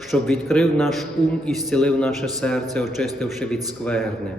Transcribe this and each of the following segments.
щоб відкрив наш ум і зцілив наше серце, очистивши від скверни.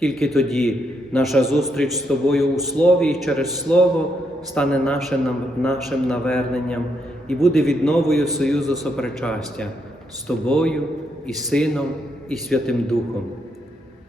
Тільки тоді наша зустріч з тобою у слові і через слово стане нашим, нашим наверненням і буде відновою союзу сопричастя з тобою і Сином, і Святим Духом.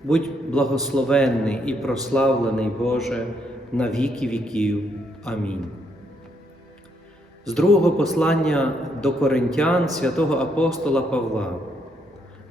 Будь благословенний і прославлений, Боже, на віки віків. Амінь. З другого послання до коринтян святого апостола Павла.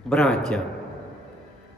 Браття,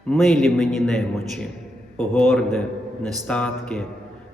милі мені немочі, погорди, нестатки,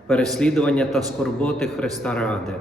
переслідування та скорботи Христа ради.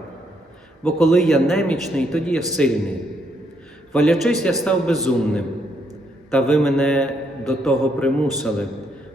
Бо коли я немічний, тоді я сильний. Хвалячись, я став безумним, та ви мене до того примусили,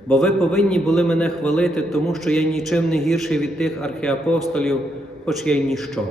бо ви повинні були мене хвалити, тому що я нічим не гірший від тих архіапостолів, хоч я й ніщо.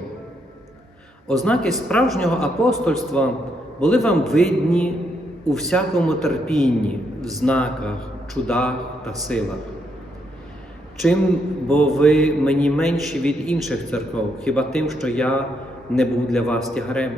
Ознаки справжнього апостольства були вам видні у всякому терпінні, в знаках, чудах та силах. Чим бо ви мені менші від інших церков, хіба тим, що я не був для вас тягарем?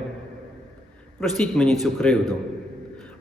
Простіть мені цю кривду.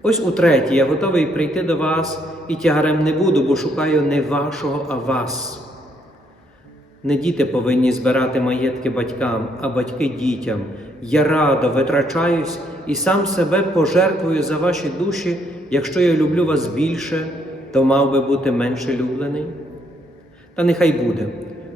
Ось утретє, я готовий прийти до вас і тягарем не буду, бо шукаю не вашого, а вас. Не діти повинні збирати маєтки батькам, а батьки дітям. Я радо витрачаюсь і сам себе пожертвую за ваші душі, якщо я люблю вас більше, то мав би бути менше люблений. Та нехай буде,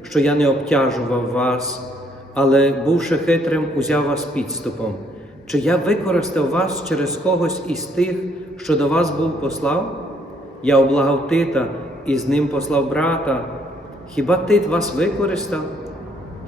що я не обтяжував вас, але, бувши хитрим, узяв вас підступом. Чи я використав вас через когось із тих, що до вас був послав? Я облагав Тита і з ним послав брата. Хіба Тит вас використав?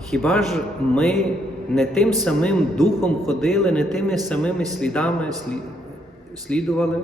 Хіба ж ми не тим самим духом ходили, не тими самими слідами слідували?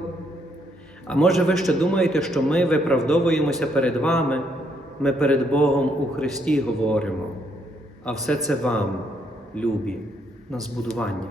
А може, ви ще думаєте, що ми виправдовуємося перед вами, ми перед Богом у Христі говоримо, а все це вам, любі, на збудування.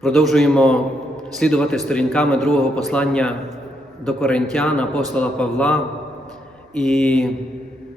Продовжуємо слідувати сторінками другого послання до Коринтян, апостола Павла, і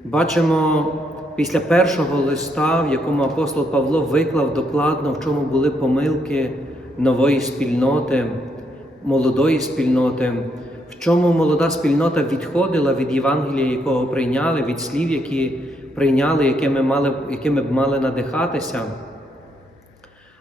бачимо після першого листа, в якому апостол Павло виклав докладно, в чому були помилки нової спільноти, молодої спільноти, в чому молода спільнота відходила від Євангелія, якого прийняли, від слів, які прийняли, якими, мали, якими б мали надихатися.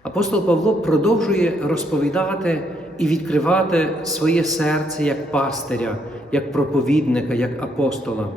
Апостол Павло продовжує розповідати і відкривати своє серце як пастиря, як проповідника, як апостола.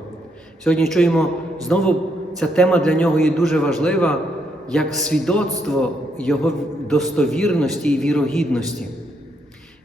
Сьогодні чуємо знову ця тема для нього є дуже важлива, як свідоцтво його достовірності і вірогідності.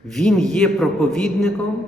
Він є проповідником,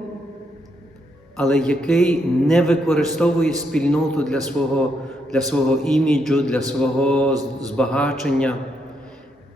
але який не використовує спільноту для свого, для свого іміджу, для свого збагачення.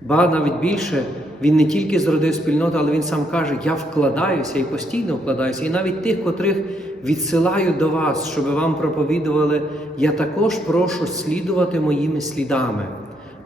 Ба навіть більше, він не тільки зродив спільноту, але він сам каже: Я вкладаюся і постійно вкладаюся. І навіть тих, котрих відсилаю до вас, щоб вам проповідували, я також прошу слідувати моїми слідами.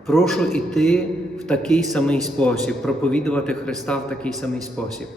Прошу іти в такий самий спосіб, проповідувати Христа в такий самий спосіб.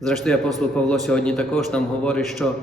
Зрештою, апостол Павло сьогодні також нам говорить, що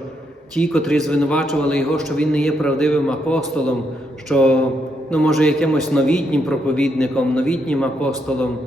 ті, котрі звинувачували його, що він не є правдивим апостолом, що, ну, може, якимось новітнім проповідником, новітнім апостолом,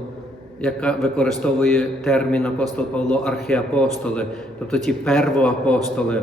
яка використовує термін апостол Павло архіапостоли, тобто ті первоапостоли.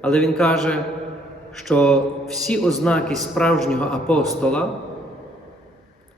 Але він каже, що всі ознаки справжнього апостола,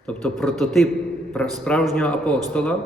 тобто прототип справжнього апостола,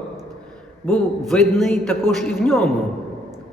був видний також і в ньому.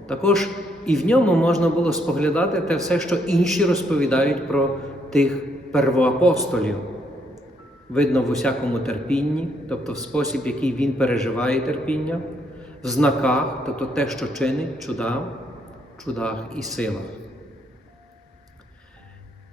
Також і в ньому можна було споглядати те все, що інші розповідають про тих первоапостолів. Видно в усякому терпінні, тобто в спосіб, який він переживає терпіння, в знаках, тобто те, що чинить чудах, чудах і силах.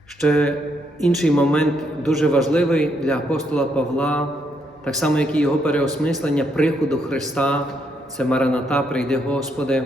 Ще інший момент дуже важливий для апостола Павла, так само, як і його переосмислення приходу Христа, це Мараната, прийди Господи,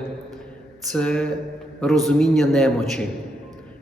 це розуміння немочі.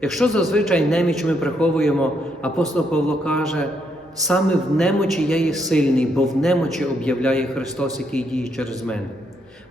Якщо зазвичай неміч ми приховуємо, апостол Павло каже, саме в немочі я є сильний, бо в немочі об'являє Христос, який діє через мене.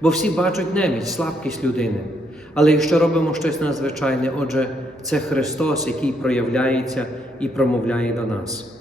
Бо всі бачать неміч, слабкість людини. Але якщо робимо щось надзвичайне, отже, це Христос, який проявляється і промовляє до нас.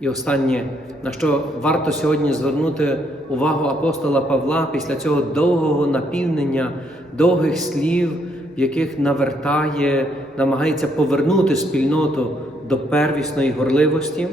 І останнє, на що варто сьогодні звернути увагу апостола Павла після цього довгого напівнення, довгих слів, в яких навертає, намагається повернути спільноту до первісної горливості.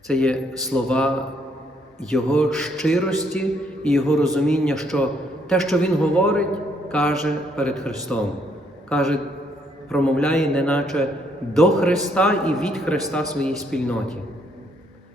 Це є слова Його щирості і Його розуміння, що те, що Він говорить, каже перед Христом, каже, промовляє, неначе до Христа і від Христа своїй спільноті.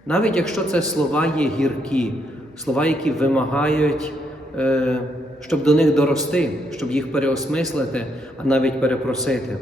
Навіть якщо це слова є гіркі, слова, які вимагають, е, щоб до них дорости, щоб їх переосмислити, а навіть перепросити.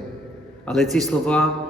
Але ці слова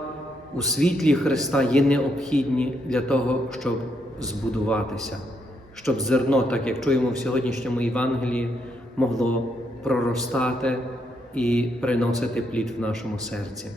у світлі Христа є необхідні для того, щоб збудуватися, щоб зерно, так як чуємо в сьогоднішньому Євангелії, могло проростати і приносити плід в нашому серці.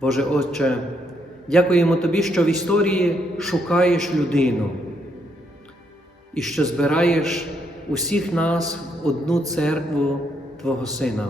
Боже Отче, дякуємо Тобі, що в історії шукаєш людину і що збираєш усіх нас в одну церкву Твого Сина.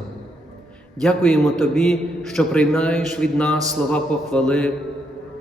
Дякуємо Тобі, що приймаєш від нас слова похвали,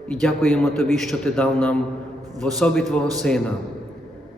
і дякуємо Тобі, що Ти дав нам в особі Твого Сина,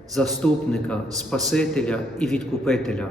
заступника, Спасителя і Відкупителя,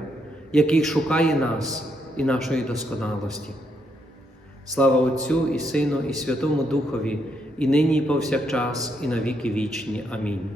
який шукає нас і нашої досконалості. Слава Отцю і Сину, і Святому Духові, і нині, і повсякчас, і на віки вічні. Амінь.